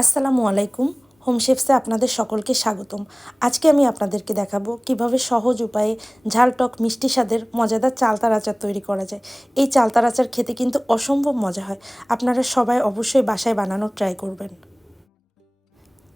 আসসালামু আলাইকুম। হোম শেফসে আপনাদের সকলকে স্বাগতম। আজকে আমি আপনাদেরকে দেখাবো কীভাবে সহজ উপায়ে ঝাল টক মিষ্টি স্বাদের মজাদার চালতার আচার তৈরি করা যায়। এই চালতার আচার খেতে কিন্তু অসম্ভব মজা হয়। আপনারা সবাই অবশ্যই বাসায় বানানোর ট্রাই করবেন।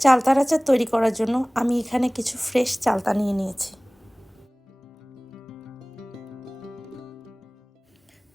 চালতার আচার তৈরি করার জন্য আমি এখানে কিছু ফ্রেশ চালতা নিয়ে নিয়েছি।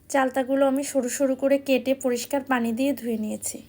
চালতাগুলো আমি সরু সরু করে কেটে পরিষ্কার পানি দিয়ে ধুয়ে নিয়েছি।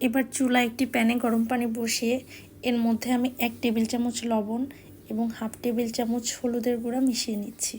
এবার চুলা একটি প্যানে গরম পানি বসিয়ে এর মধ্যে আমি এক টেবিল চামচ লবণ এবং হাফ টেবিল চামচ হলুদের গুঁড়া মিশিয়ে নিচ্ছি।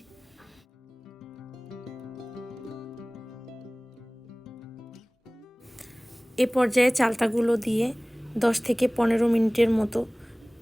এ পর্যায়ে চালতাগুলো দিয়ে দশ থেকে পনেরো মিনিটের মতো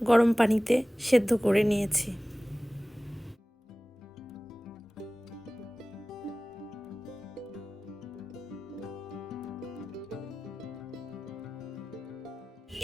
গরম পানিতে সেদ্ধ করে নিয়েছি।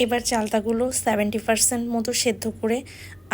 এবার চালতাগুলো সেভেন্টি পারসেন্ট মতো সেদ্ধ করে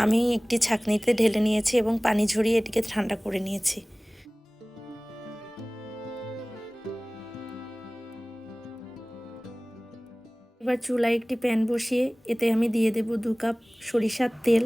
আমি একটি ছাঁকনিতে ঢেলে নিয়েছি এবং পানি ঝরিয়ে এটিকে ঠান্ডা করে নিয়েছি। এবার চুলায় একটি প্যান বসিয়ে এতে আমি দিয়ে দেব দু কাপ সরিষার তেল।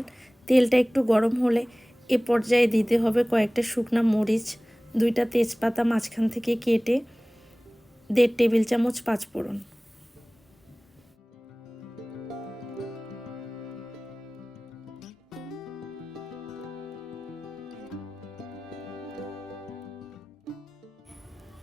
তেলটা একটু গরম হলে এ পর্যায়ে দিতে হবে কয়েকটা শুকনা মরিচ, দুইটা তেজপাতা মাঝখান থেকে কেটে দেড় টেবিল চামচ পাঁচ পাঁচফোড়ন।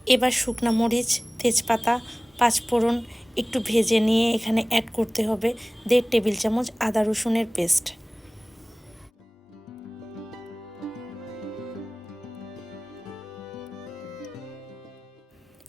এবার শুকনা মরিচ, তেজপাতা, পাঁচফোড়ন একটু ভেজে নিয়ে এখানে অ্যাড করতে হবে দেড় টেবিল চামচ আদা রসুনের পেস্ট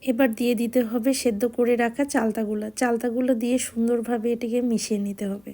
এবার দিয়ে দিতে হবে সেদ্ধ করে রাখা চালতাগুলো। চালতাগুলো দিয়ে সুন্দরভাবে এটিকে মিশিয়ে নিতে হবে।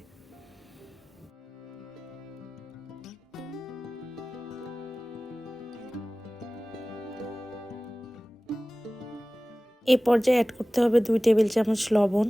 এ পর্যায়ে অ্যাড করতে হবে দুই টেবিল চামচ লবণ,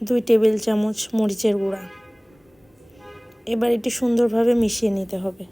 দুই টেবিল চামচ মরিচের গুঁড়া। এবার এটি সুন্দরভাবে মিশিয়ে নিতে হবে।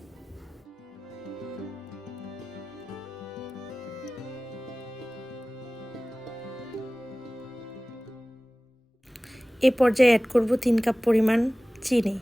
এ পর্যায়ে অ্যাড করব তিন কাপ পরিমাণ চিনি।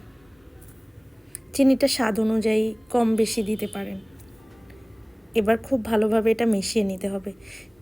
চিনিটা স্বাদ অনুযায়ী কম বেশি দিতে পারেন। এবার খুব ভালোভাবে এটা মিশিয়ে নিতে হবে।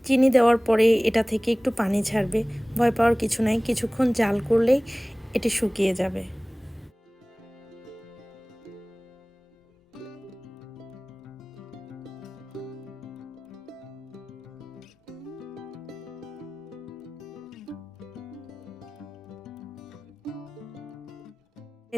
চিনি দেওয়ার পরে এটা থেকে একটু পানি ছাড়বে। ভয় পাওয়ার কিছু নাই। কিছুক্ষণ জাল করলেই এটি শুকিয়ে যাবে।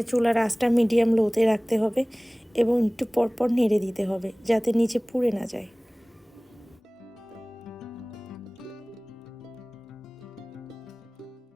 চুলার আঁচটা মিডিয়াম লোতে রাখতে হবে এবং একটু পরপর নেড়ে দিতে হবে যাতে নিচে পুড়ে না যায়।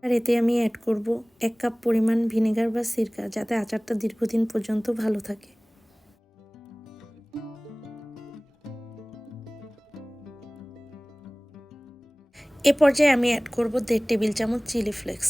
আর এতে আমি অ্যাড করব এক কাপ পরিমাণ ভিনেগার বা সিরকা যাতে আচারটা দীর্ঘদিন পর্যন্ত ভালো থাকে। এ পর্যায়ে আমি অ্যাড করব দেড় টেবিল চামচ চিলি ফ্লেক্স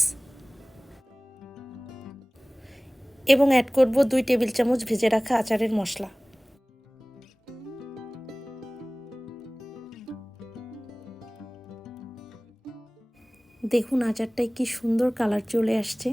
এবং অ্যাড করব দুই টেবিল চামচ ভেজে রাখা আচারের মশলা। দেখুন আচারটায় কি সুন্দর কালার চলে আসছে।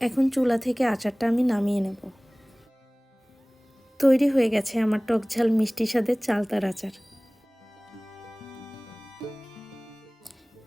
এখন চুলা থেকে আচারটা আমি নামিয়ে নেব। তৈরি হয়ে গেছে আমার টক ঝাল মিষ্টি স্বাদের চালতার আচার।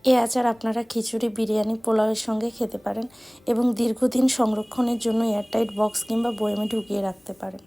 এ আচার আপনারা খিচুড়ি, বিরিয়ানি, পোলাওয়ের সঙ্গে খেতে পারেন এবং দীর্ঘদিন সংরক্ষণের জন্য এয়ারটাইট বক্স কিংবা বয়েমে ঢুকিয়ে রাখতে পারেন।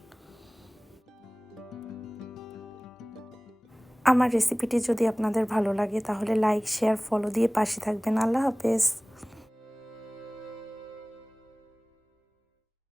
আমার রেসিপিটি যদি আপনাদের ভালো লাগে, তাহলে লাইক শেয়ার ফলো দিয়ে পাশে থাকবেন। আল্লাহ হাফেজ।